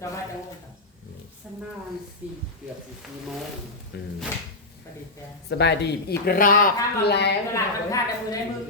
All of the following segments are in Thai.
จะมาจังเลยครับฉันมาวันสี่เกือบสี่สี่โมงอืมสวัสดีจ้าสบายดีอีกรอบข้าวแล้แล้ววตลาดมันท่าในมือในมือ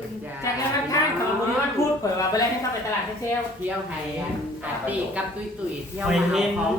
จากนั้นท่าของมือวันพูดเผยว่าไปเลยให้เข้าไปตลาดเซลเที่ยวไทยอันอาร์ตี้กับตุ้ยตุ้ยเที่ยวมาเอาของ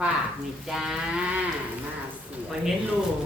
ฝากนี่จ้ามาสวยไปเห็นลูก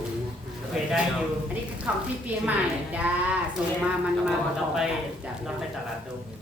ไปได้อยู่อันนี้คือของที่ปีใหม่จ้าส่งมามันมาเราไปจับเราไปตลาดดงมันก็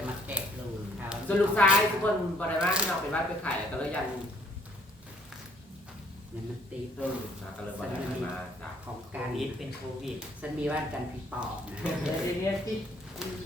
จะมาแกะดูครับส่วนลูกซ้ายทุกคนบริวารที่เราเป็นว่าไปขายแล้วก็เลยยังเนี่ยมันตีเออก็เลยบริวารมาจากของโคการวิดเป็นโควิดฉันมีบ้านกันผีปอบนะเดี๋ยวเนี้ยที่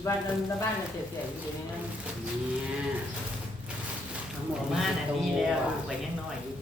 บ้านนั้นบ้านเสียๆอยู่ในนั้นเนี่ยทั้งหมดมาน่ะดีแล้วไปยังน้อยอยู่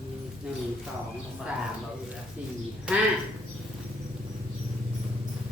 มีหนึ่งสองสาสามมเราอยู่แล้วสี่ห้า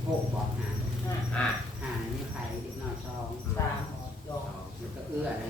หกบอกหาห้าอะ หานี่ใครเด็กน้อยสองสามสองแล้วก็เอื้ออะไร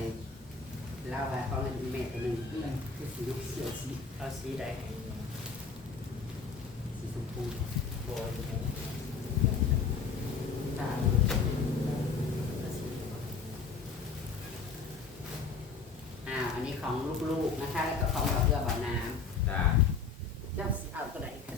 เล่าไปเขาเงินเมตรตัวหนึ่งคือสีลูกเสือสีเอาสีใดให้สีชมพูโบยสาอ้าวอันนี้ของลูกๆนะคะ แล้วก็ของกับเอื้อบ่อน้ำจ้าเจ้าสิเอาตัวไหนกัน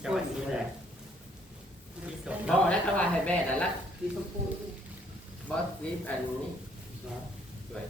เจะว่าสีใดสี สมบอกแล้วถ้าว่าให้แม่แต่ละสีชมพูบอสลิฟอันนี้สวย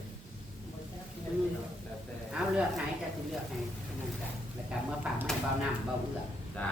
แล้วแต่เอาเลือกไหนจะสิเลือกไหนนั่นกันแล้วก็เมื่อฝากมาให้เบาน้ำเบาเอื้อจ้า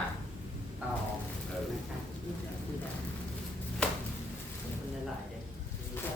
ต่อเออนะคะคนละหลายเลย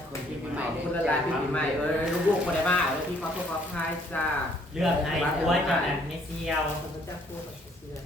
คนที่ปีปีใหใหม่ม่คุณละลายปีใหม่เออลูกๆคนได้บ้าแล้วพี่ขอโทษขอพายจ้าเลือกให้หัวจังนั้นไม่เซียวผมจะพูดกับเซียว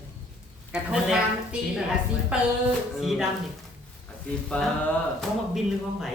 กระทงน้ำตีอาซีเปอร์สีดำนี่ ซีเปอร์เขามาบินหรือว่าไหม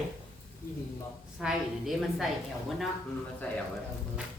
อีดินบอกใส่เนี่ยเด้มันใส่แอววะเนาะอืมมาใส่เอาไว้แอวเบอร์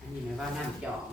อันนี้ไม่ว่าน้ำจ่อง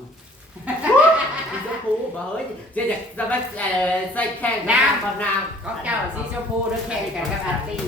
สีชมพูบอกเฮ้ยเจ๊อยากจะมาเอ่อใส่แข่งน้ำกับน้ำก็เจ้าสีชมพูด้วยแข่งกันกับอาร์ตี้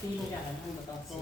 ที่ไม่อยากนั้นมันต้องโซ่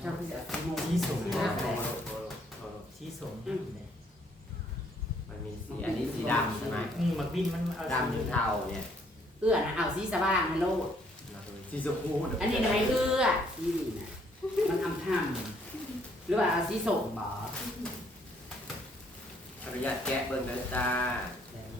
เจ้าคือสีม่วงสีสูงโอ้มากโหเลย มันมีสีอันนี้สีดำใช่ไหมอืมมันบินมันเอาดำหรือเทาเนี่ยเอื้อนะเอาสีสว่างให้โลดสีชมพูอันนี้ทำไมเอื้อนี่นะมันอำทำหรือว่าเอาสีส้มบ่อนุญาตแกะเบิ้งเลยจ้า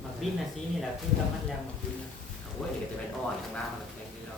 มันบินนะสีนี่แหละคือกับมันแรงมันบินนะโอ้ยนี่ก็จะเป็นอ้อนข้างล่างมันแข็งที่เรา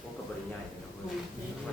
พวกกับบริญญาเนี่ยนะเว้ย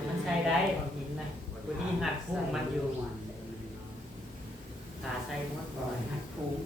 มันใช้ได้มันบินนะตัวนี้หัดพุ่งมันอยู่ ตาใส่มดปล่อยหัดคุ้ง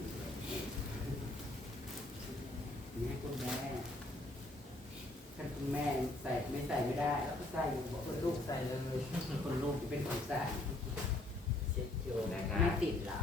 เนี่ยคุณแม่ถ้าคุณแม่ใส่ไม่ใส่ไม่ได้แล้วก็ใส่บอกว่าลูกใส่เลยคนลูกจะเป็นคนใส่เจ็ดโยนะครัไม่บติดเหรอ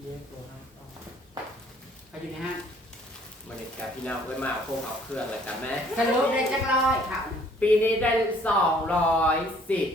เยอะตัวห้าต้องเขาอยู่ในห้างมันเด็กกับพี่น้องเอ้ยมาเอาโค้งเอาเครื่องอะไรกันไหมสรุปได้จักร้อยค่ะ ปีนี้ได้สองร้อยสิบ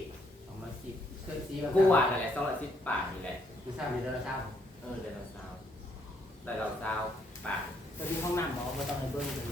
สองร้อยสิบเครื่องซีแบบกู้อะนั่นแหละสองร้อยสิบบาทนี่แหละไม่ทราบในเดือนละเท่าเออได้เราซาวได้เราซาวบาทตัวที่ห้องน้ำหมอมาต้องให้เบิ้งเลย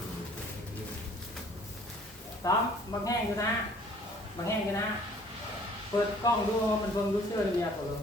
ซ้อมบางแห้งอยู่นะบางแห้งอยู่นะ เปิดกล้องดูมันเบิ้งรู้เชื่อเลยเนี่ยตัวเรา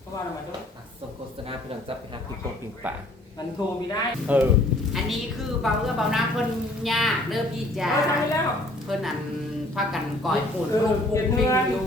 เพราะว่าทำไมต้องส่งโฆษณาพี่น้องจับไปหาปิงปองปิงป่ามันโทรมีได้เออ อันนี้คือเบาเอื้อเบาน้ำเพิ่นยากเริ่มพี่จ้าเออทำไปแล้ว เพิ่นอันพากันก่อยปุ่นเออลูกปุ๊กเป็นเพื่ปิ้งอนอยู่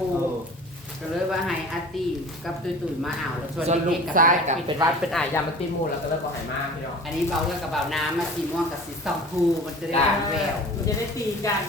ก็เลยว่าให้อาร์ตี้กับตุยตุยๆมาเอาแล้วชวนส่วนลูเด็กกๆกับซ้ายกับเป็นวัดเป็นอายามันตีมูแล้วก็เลิกก็หายมากพี่น้อง อันนี้เบาเอื้อกับเบาน้ำมาสีม่วงกับสีส้มพูมันจะได้ แววมันจะได้ตีกัน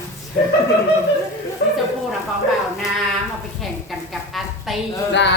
สีชมพูนะของเบาน้ำเอาไปแข่งกันกับอาร์ตี้จ้า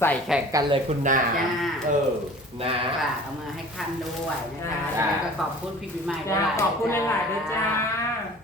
ใส่แข่งกันเลยคุณนา จ้า เออนาฝากเอามาให้คันด้วยนะคะจ้า แล้วก็ขอบคุณพี่ปีใหม่ด้วจ้ายขอบคุณหลายๆด้วยจ้า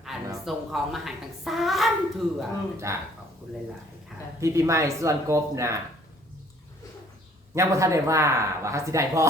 อ่านส่งของมาใหายตั้งสามเถื่ออม จ้าขอบคุณหลาย ๆค่ะพี่ปีใหม่ส่วนกบน่ะยังบ่ทันได้ว่าว่าฮัสสิได้บ่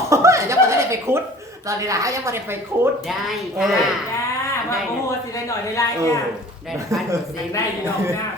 ยังบ่ทันได้ไปคุด ตอนนี้ล่ะยังบ่ได้ไปคุดได้เอค่ะ อ จ้ามาโอ้โหสิได้หน่อยได้ไรเอจ้าอ ได้พันเปอร์เซ็เซ็นงต์ได้ได้ดีดีดดออกกจ้า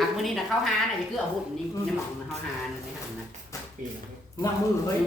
อักมือนี้นะเข้าหาน่ะนี่คืออาวุธนี่นี่หมองนะเข้าหานะไม่ทำนะน้ำมือเฮ้ย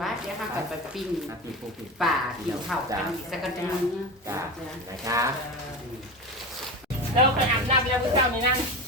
บ้านเดี๋ยวข้ากับไปปิ้งอะปีปูปีป่ากินข้าวกันอีกสักกันจังนึงจ้า นะครับแล้วไปอาบน้ำแล้วผู้เจ้านี่นั่นโอ้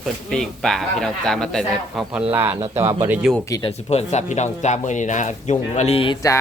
เพิ่นปีกป่าพี่น้องจ้ามาแต่ในของพอลล่าเนาะแต่ว่าบ่ได้อยู่กินแต่สิเพิ่นซะพี่น้องจ้ามื้อนี้นะยุ่งอลีจ้า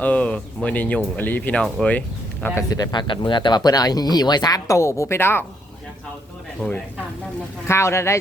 เออมื้อนี้ยุ่งอลีพี่น้องเอ้ยเราก็สิได้พักกันเมื่อแต่ว่าเพิ่นเอาหีไว้3โตผู้พี่น้องมอยากเข้าตัวได้โอ้ยถามนั่นนะคะข้าวน่ะได้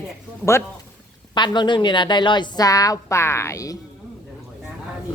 เบิดปั้นบางนึงนี่นะได้ร้อยสาวป่าย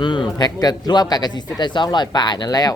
อืมแพ็กก็รวมกันกับสิได้สองร้อยป่ายนั่นแล้ว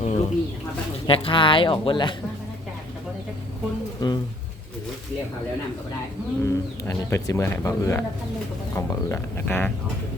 อืมลูกพี่มาบ้านหนูแพ็กคายออกเบิดแล้ว บ้านพระจักรแต่บ่ได้จักคน อืม โอ้ย เรียกเขาแล้วนำก็บ่ได้อืมอันนี้เปิดสิเมื่อให้เบาเอื้อของเบาเอื้อนะคะ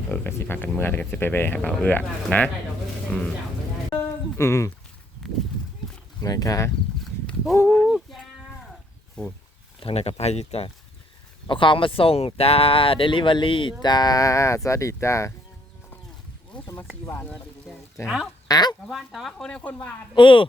เออก็สิพากันเมื่อแล้วก็สิไปแวะให้เบาเอื้อนะอืมอืมนะคะโอ้โหทางไหนกับไปจ้าเอาของมาส่งจ้าเดลิเวอรี่จ้าสวัสดีจ้าโอ้สมาสีหวานจ้าจ้าเอ้าอ้าวชาวบ้านแต่ว่าคนในคนหวานเออ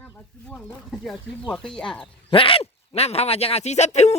น้ำอัดสีม่วงเด้อเดี๋ยวสีบวกคืออีอาดนั่น น้ำภาวะยังอาสีสัตว์ผิว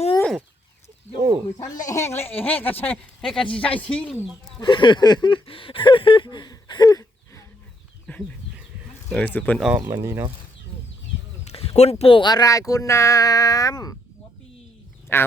โย่คือฉันเละแห้งเละแห้งก็ใช่ให้กันสิใช้ทิ้งเออสุปเปอร์ออมมันนี่เนาะคุณปลูกอะไรคุณน้หัวปีำเอา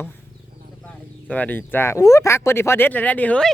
สวัสดีจ้าอู้พักพอดีพอเด็ดเลยนะดิเฮ้ย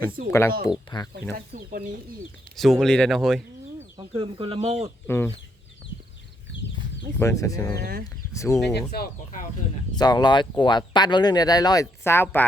มันกำลังปลูกผักของพี่น้องฉันสูงกว่านี้อีกสูงเลยนะเฮ้ย ต้องคือมันคนละโมดอืม ไม่เบิ่งสูซะงสิ นะสูเป็นงยังซอกของข้าวเธอน่ะสองร้อยกว่าปั้นบางเรื่องเนี่ยได้ร้อยเศร้าไป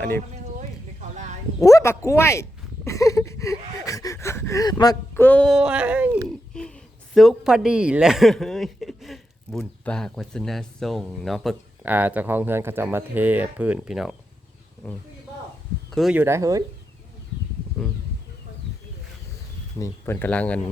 อันนี้ทำไมเฮ้ยในเขาลายอู้บักกล้วยมากกล้วย สุกพอดีเลย บุญปากวัฒนาส่งเนาะเปิกอ่าเจ้าของเฮือนเขาจะเอามาเทพื้นพี่น้องอืมคืออยู่ได้เฮ้ยอืม นี่เพิ่นกำลังอัน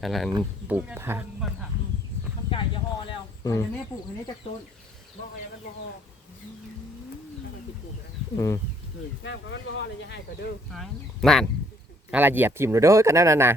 อันนั้นปลูกผักมันหักมันไก่จะห่อแล้วอืมอันนี้ปลูกอันนี้จากต้นบอกว่ายังมันบ่ห่ออืมน้ำกับมันบ่ห่อเลยจะให้ก็เด้อหายนั่นอะไรเหยียบทิ่มเลยเด้อกันนั่นน่ะนะ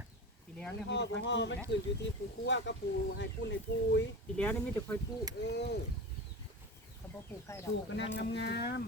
ปีแล้วเนี่ยพ่มีอแต่พ่ค่ออยปลูกมันนะขึ้นอยู่ที่ปูคั่วกับปูให้ปูในปุยปีแล้วนี่มีแต่ค่อยปลูกเออเขาบ่ปลูกใกล้ดปลูกก็นั่งงาม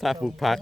ถ้าปลูกผัก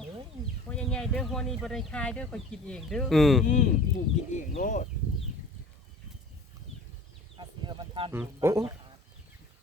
หัวใหญ่ๆเด้อหัวนี้บ่ได้คายเด้อค่อยกินเองเด้ออืมๆอืมปลูกกินเองโลดเอาเสือมันทานอืมโอ้โอ้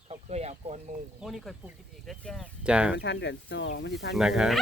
เขาเคยเอาก่อนหมู่หัวนี้ค่อยปลูกกินเองเด้อจ้าจ้า มันทันเดือนสองมันสิทันนะครับ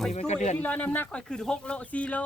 ค่อยมันก็เดือนที่ร้อยน้ำหนักค่อยคือ6โล4โล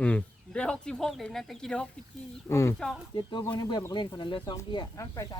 อืมได้66เด้นะแต่กินได้64อืม62เจ็ดตัวบางนี่เบื่อมักเล่นคนนั้นเลือดซองเบี้ยเอาไปใส่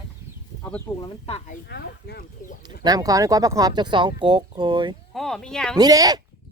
เอาไปปลูกแล้วมันตายเอ้าน้ำท่วมน้ำคอนี่ก้อนประคอบจากสองโกกเคยพ่อมีหยังนี่เด้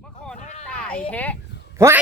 มาขอน้อยตายแท้ไว้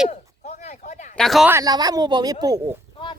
ข้อง่ายข้อได้กะคอเราว่าหมูบ่มีปลูกก้อน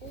ปู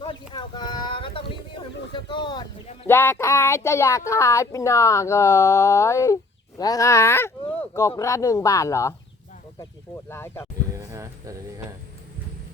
ก้อนที่เอากะก็ต้องรีวิวให้หมูซะก่อนอยากขายจะอยากขายพี่น้องเอ้ยนะคะเออกบละหนึ่งบาทเหรอก็กะจิโพดร้ายกับนี่นะฮะสวัสดีค่ะ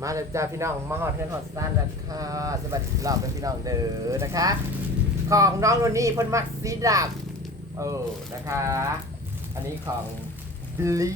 มาเลยจ้าพี่น้องมาฮอดเทนฮอดสตันแล้วค่ะสวัสดีรอบเป็นพี่น้องเด้อนะคะ ของน้องนนนี่เพิ่นมักสีดำเออนะคะ อันนี้ของบลี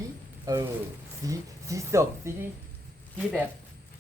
เออสีสีสมสีสีแบบ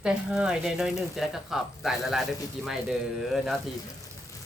แต่ห้ยในน้อยหนึงจะได้กระขอบใส่ละลายด้วยปีจีไม่เด้อเนาะที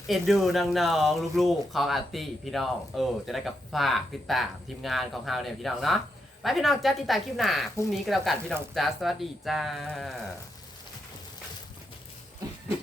เอ็นดูน้องๆลูกๆของอาร์ตี้พี่น้องเออจะได้กับฝากติดตามทีมงานของเฮาเนี่ยพี่น้องเนาะ ไว้พี่น้องจ้าติดตามคลิปหน้าพรุ่งนี้ก็แล้วกันพี่น้องจ้าสวัสดีจ้า